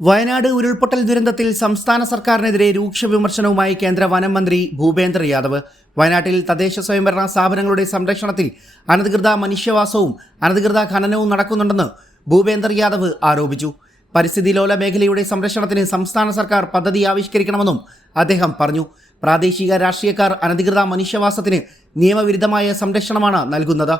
വയനാട് ഉരുൾപൊട്ടൽ ദുരന്തത്തിൽ സംസ്ഥാന സർക്കാരിനെതിരെ രൂക്ഷ വിമർശനവുമായി കേന്ദ്ര വനം മന്ത്രി ഭൂപേന്ദ്ര യാദവ്. വയനാട്ടിൽ തദ്ദേശ സ്വയംഭരണ സ്ഥാപനങ്ങളുടെ സംരക്ഷണത്തിൽ അനധികൃത മനുഷ്യവാസവും അനധികൃത ഖനനവും നടക്കുന്നുണ്ടെന്ന് ഭൂപേന്ദ്ര യാദവ് ആരോപിച്ചു. പരിസ്ഥിതി ലോല മേഖലയുടെ സംരക്ഷണത്തിന് സംസ്ഥാന സർക്കാർ പദ്ധതി ആവിഷ്കരിക്കണമെന്നും അദ്ദേഹം പറഞ്ഞു. പ്രാദേശിക രാഷ്ട്രീയക്കാർ അനധികൃത മനുഷ്യവാസത്തിന് നിയമവിരുദ്ധമായ സംരക്ഷണമാണ് നൽകുന്നത്.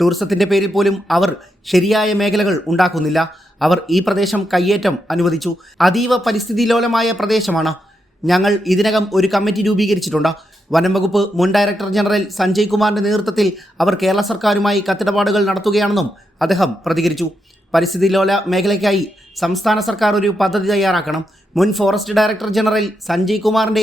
ടൂറിസത്തിന്റെ പേരിൽ പോലും അവർ ശരിയായ മേഖലകൾ ഉണ്ടാക്കുന്നില്ല. അവർ ഈ പ്രദേശം കയ്യേറ്റം അനുവദിച്ചു. അതീവ പരിസ്ഥിതിലോലമായ പ്രദേശമാണ്. ഞങ്ങൾ ഇതിനകം ഒരു കമ്മിറ്റി രൂപീകരിച്ചിട്ടുണ്ട്. വനം വകുപ്പ് മുൻ ഡയറക്ടർ ജനറൽ സഞ്ജയ് കുമാറിന്റെ നേതൃത്വത്തിൽ അവർ കേരള സർക്കാരുമായി കത്തിടപാടുകൾ നടത്തുകയാണെന്നും അദ്ദേഹം പ്രതികരിച്ചു. പരിസ്ഥിതി ലോല മേഖലയ്ക്കായി സംസ്ഥാന സർക്കാർ ഒരു പദ്ധതി തയ്യാറാക്കണം. മുൻ ഫോറസ്റ്റ് ഡയറക്ടർ ജനറൽ സഞ്ജയ് കുമാറിന്റെ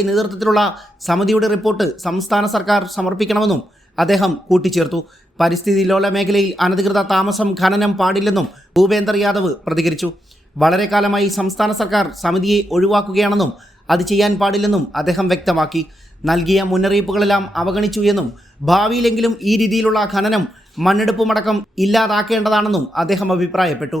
നേതൃത്വത്തിലുള്ള സമിതിയുടെ റിപ്പോർട്ട് സംസ്ഥാന സർക്കാർ സമർപ്പിക്കണമെന്നും അദ്ദേഹം കൂട്ടിച്ചേർത്തു. പരിസ്ഥിതി ലോല മേഖലയിൽ അനധികൃത താമസം ഖനനം പാടില്ലെന്നും ഭൂപേന്ദർ യാദവ് പ്രതികരിച്ചു. വളരെ കാലമായി സംസ്ഥാന സർക്കാർ സമിതിയെ ഒഴിവാക്കുകയാണെന്നും അത് ചെയ്യാൻ പാടില്ലെന്നും അദ്ദേഹം വ്യക്തമാക്കി. നൽകിയ മുന്നറിയിപ്പുകളെല്ലാം അവഗണിച്ചു എന്നും ഭാവിയിലെങ്കിലും ഈ രീതിയിലുള്ള ഖനനം മണ്ണെടുപ്പുമടക്കം ഇല്ലാതാക്കേണ്ടതാണെന്നും അദ്ദേഹം അഭിപ്രായപ്പെട്ടു.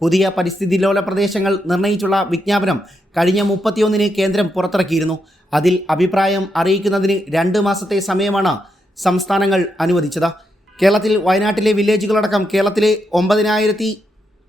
പുതിയ പരിസ്ഥിതി ലോല പ്രദേശങ്ങൾ നിർണയിച്ചുള്ള വിജ്ഞാപനം കഴിഞ്ഞ മുപ്പത്തിയൊന്നിന് കേന്ദ്രം പുറത്തിറക്കിയിരുന്നു. അതിൽ അഭിപ്രായം അറിയിക്കുന്നതിന് രണ്ട് മാസത്തെ സമയമാണ് സംസ്ഥാനങ്ങൾ അനുവദിച്ചത്. കേരളത്തിൽ വയനാട്ടിലെ വില്ലേജുകളടക്കം കേരളത്തിലെ ഒമ്പതിനായിരത്തി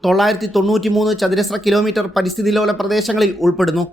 തൊള്ളായിരത്തി തൊണ്ണൂറ്റി മൂന്ന് ചതുരശ്ര കിലോമീറ്റർ പരിസ്ഥിതി ലോല പ്രദേശങ്ങളിൽ ഉൾപ്പെടുന്നു.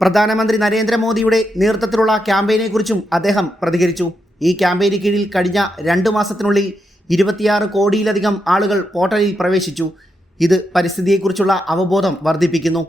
പ്രധാനമന്ത്രി നരേന്ദ്രമോദിയുടെ നേതൃത്വത്തിലുള്ള ക്യാമ്പയിനെക്കുറിച്ചും അദ്ദേഹം പ്രതികരിച്ചു. ഈ ക്യാമ്പയിന് കീഴിൽ കഴിഞ്ഞ രണ്ട് മാസത്തിനുള്ളിൽ ഇരുപത്തിയാറ് കോടിയിലധികം ആളുകൾ പോർട്ടലിൽ പ്രവേശിച്ചു. ഇത് പരിസ്ഥിതിയെക്കുറിച്ചുള്ള അവബോധം വർദ്ധിപ്പിക്കുന്നു.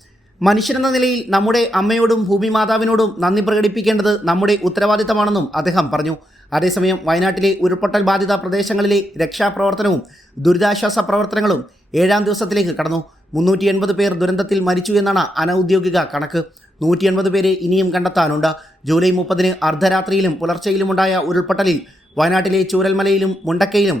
മനുഷ്യനെന്ന നിലയിൽ നമ്മുടെ അമ്മയോടും ഭൂമിമാതാവിനോടും നന്ദി പ്രകടിപ്പിക്കേണ്ടത് നമ്മുടെ ഉത്തരവാദിത്തമാണെന്നും അദ്ദേഹം പറഞ്ഞു. അതേസമയം വയനാട്ടിലെ ഉരുൾപൊട്ടൽ ബാധിത പ്രദേശങ്ങളിലെ രക്ഷാപ്രവർത്തനവും ദുരിതാശ്വാസ പ്രവർത്തനങ്ങളും ഏഴാം ദിവസത്തിലേക്ക് കടന്നു. മുന്നൂറ്റി എൺപത് പേർ ദുരന്തത്തിൽ മരിച്ചു എന്നാണ് അനൌദ്യോഗിക കണക്ക്. നൂറ്റി എൺപത് പേരെ ഇനിയും കണ്ടെത്താനുണ്ട്. ജൂലൈ മുപ്പതിന് അർദ്ധരാത്രിയിലും പുലർച്ചെയിലുമുണ്ടായ ഉരുൾപൊട്ടലിൽ വയനാട്ടിലെ ചൂരൽമലയിലും മുണ്ടക്കയിലും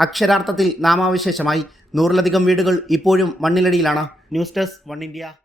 അക്ഷരാർത്ഥത്തിൽ നാമാവശേഷമായി. നൂറിലധികം വീടുകൾ ഇപ്പോഴും മണ്ണിലടിയിലാണ്. News desk one India.